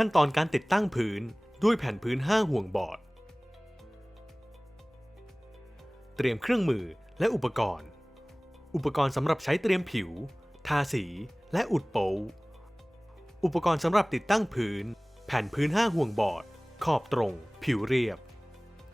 ขั้นตอนการติดตั้งพื้นด้วยแผ่นพื้น 5 ห่วงบอร์ด เตรียมเครื่องมือและอุปกรณ์ อุปกรณ์สำหรับใช้เตรียมผิว ทาสี และอุดโปาอุปกรณ์สำหรับติดตั้งพื้น แผ่นพื้น 5 ห่วงบอร์ด ขอบตรง ผิวเรียบ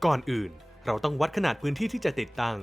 ก่อนอื่นเราต้องวัดขนาดพื้นที่ที่จะติดตั้ง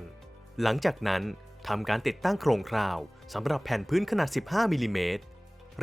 หลังจากนั้นทำการติดตั้งโครงคราวสำหรับแผ่นพื้นขนาด 15มิลลิเมตร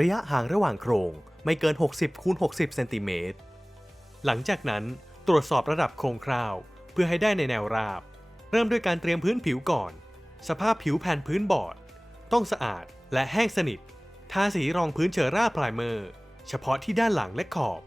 ระยะห่างระหว่างโครงไม่เกิน 60คูณ60 เซนติเมตร หลังจากนั้นตรวจสอบระดับโครงคราว เพื่อให้ได้ในแนวราบ เริ่มด้วยการเตรียมพื้นผิวก่อน สภาพผิวแผ่นพื้นบอร์ด ต้องสะอาดและแห้งสนิท ทาสีรองพื้นเชอร่าไพรเมอร์ เฉพาะที่ด้านหลังและขอบ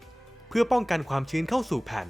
เพื่อป้องกันความชื้นเข้าสู่แผ่น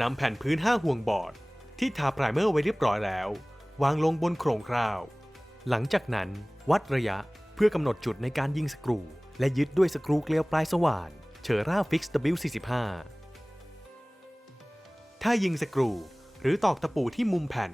นำแผ่นพื้น5ห่วงบอร์ด ที่ทาพรเมอร์ไว้เรียบร้อยแล้ว วางลงบนโครงคราว หลังจากนั้น วัดระยะเพื่อกำหนดจุดในการยิงสกรู และยึดด้วยสกรูเกลียวปลายสว่านเชอร่าฟิกซ์ W45 ถ้ายิงสกรูหรือตอกตะปูที่มุมแผ่น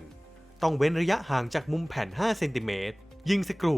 ต้องเว้นระยะห่างจากมุมแผ่น 5 เซนติเมตร ยิงสกรู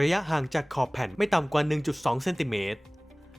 ระยะห่างจากขอบแผ่นไม่ต่ำกว่า 1.2 เซนติเมตร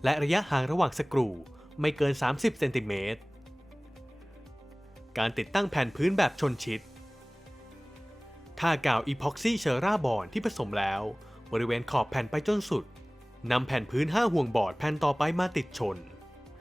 และระยะห่างระหว่างสกรูไม่เกิน 30 เซนติเมตร การติดตั้งแผ่นพื้นแบบชนชิดทากาวอีพ็อกซี่เชอร่าบอนที่ผสมแล้ว บริเวณขอบแผ่นไปจนสุด นำแผ่นพื้น 5 ห่วงบอร์ดแผ่นต่อไปมาติดชน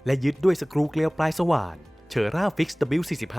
และยึดด้วยสกรูเกลียวปลายสว่านเชอร่าฟิกซ์ W45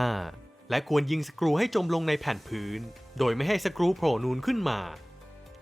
และควรยิงสกรูให้จมลงในแผ่นพื้น โดยไม่ให้สกรูโผล่นูนขึ้นมา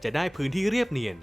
จะได้พื้นที่เรียบเนียน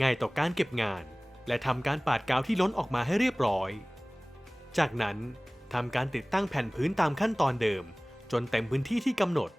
ง่ายต่อการเก็บงาน และทำการปาดกาวที่ล้นออกมาให้เรียบร้อย จากนั้นทำการติดตั้งแผ่นพื้นตามขั้นตอนเดิม จนเต็มพื้นที่ที่กำหนด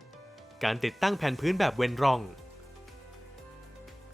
การติดตั้งแผ่นพื้นแบบเว้นร่อง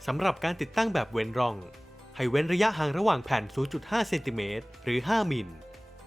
สำหรับการติดตั้งแบบเว้นร่อง ให้เว้นระยะห่างระหว่างแผ่น 0.5 เซนติเมตรหรือ 5 มิล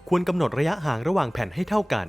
ควรกำหนดระยะห่างระหว่างแผ่นให้เท่ากัน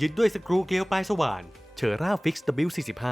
ยึดด้วยสกรูเกลียวปลายสว่านเชอร่าฟิกซ์ W45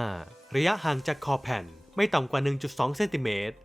ระยะห่างจากขอบแผ่นไม่ต่ำกว่า 1.2 เซนติเมตร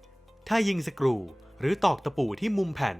ถ้ายิงสกรูหรือตอกตะปูที่มุมแผ่น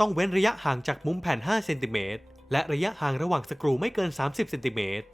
ต้องเว้นระยะห่างจากมุมแผ่น 5 เซนติเมตร และระยะห่างระหว่างสกรูไม่เกิน 30 เซนติเมตร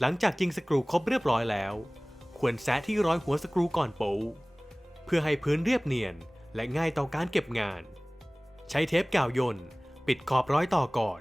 หลังจากยิงสกรูครบเรียบร้อยแล้ว ควรแซะที่ร้อยหัวสกรูก่อนโป๊ เพื่อให้พื้นเรียบเนียน และง่ายต่อการเก็บงาน ใช้เทปกาวยนต์ปิดขอบร้อยต่อก่อน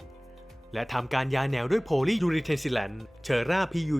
และทำการยาแนวด้วยโพลียูริเทนซิแลนเชอร่า PU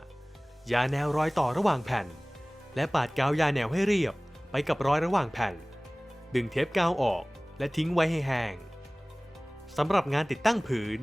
25 ยาแนวรอยต่อระหว่างแผ่น และปาดกาวยาแนวให้เรียบไปกับรอยระหว่างแผ่น ดึงเทปกาวออกและทิ้งไว้ให้แห้งสำหรับงานติดตั้งพื้น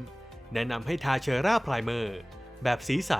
แนะนำให้ทาเชอร่าไพรเมอร์ แบบสีใส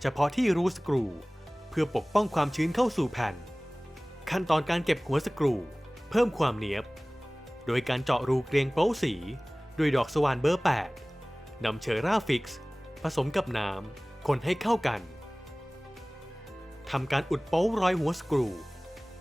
เฉพาะที่รูสกรู เพื่อปกป้องความชื้นเข้าสู่แผ่น ขั้นตอนการเก็บหัวสกรู เพิ่มความเนียบ โดยการเจาะรูเกรียงโป๊สี ด้วยดอกสว่านเบอร์ 8นำเชอร่าฟิกซ์ผสมกับน้ำคนให้เข้ากันทำการอุดโป๊รอยหัวสกรู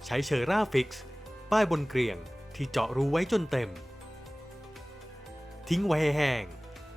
ใช้เชอร่าฟิกซ์ป้ายบนเกรียงที่เจาะรูไว้จนเต็ม ทิ้งไว้ให้แห้ง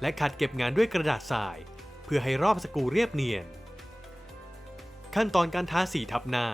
และขัดเก็บงานด้วยกระดาษทราย เพื่อให้รอบสกรูเรียบเนียน ขั้นตอนการทาสีทับหน้า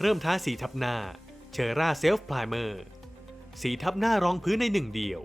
เริ่มทาสีทับหน้าเชอร่าเซลฟ์ไพรเมอร์สีทับหน้ารองพื้นในหนึ่งเดียว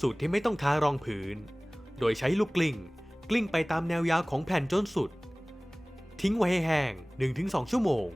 สูตรที่ไม่ต้องทารองพื้น โดยใช้ลูกกลิ้ง กลิ้งไปตามแนวยาวของแผ่นจนสุด ทิ้งไว้ให้แห้ง 1-2 ชั่วโมง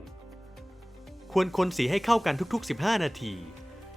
ควรคนสีให้เข้ากันทุก ๆ 15 นาที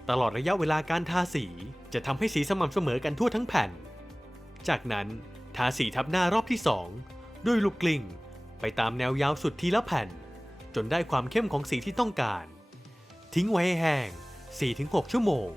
ตลอดระยะเวลาการทาสีจะทำให้สีสม่ำเสมอกันทั่วทั้งแผ่น จากนั้นทาสีทับหน้ารอบที่ 2 ด้วยลูกกลิ้ง ไปตามแนวยาวสุดทีละแผ่น จนได้ความเข้มของสีที่ต้องการ ทิ้งไว้ให้แห้ง 4-6 ชั่วโมง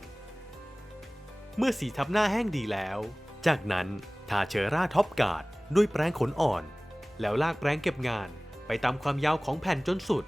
เมื่อสีทับหน้าแห้งดีแล้ว จากนั้นทาเชอร่าท็อปการ์ดด้วยแปรงขนอ่อน แล้วลากแปรงเก็บงานไปตามความยาวของแผ่นจนสุด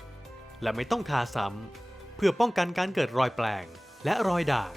และไม่ต้องทาซ้ำเพื่อป้องกันการเกิดรอยแปลงและรอยด่าง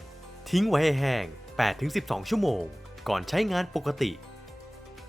ทิ้งไว้ให้แห้ง 8-12 ชั่วโมง ก่อนใช้งานปกติ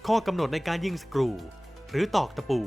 ข้อกำหนดในการยิงสกรู หรือตอกตะปู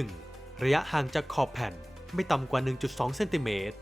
1. ระยะห่างจากขอบแผ่นไม่ต่ำกว่า 1.2 เซนติเมตร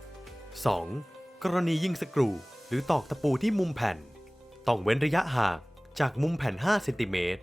2. กรณียิงสกรู หรือตอกตะปูที่มุมแผ่น ต้องเว้นระยะห่างจากมุมแผ่น 5 เซนติเมตร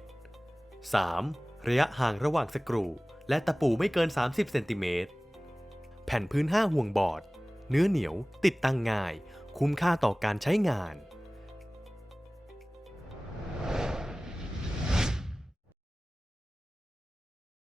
3. ระยะห่างระหว่างสกรู และตะปูไม่เกิน 30 เซนติเมตร แผ่นพื้น 5 ห่วงบอร์ด เนื้อเหนียว ติดตั้งง่าย คุ้มค่าต่อการใช้งาน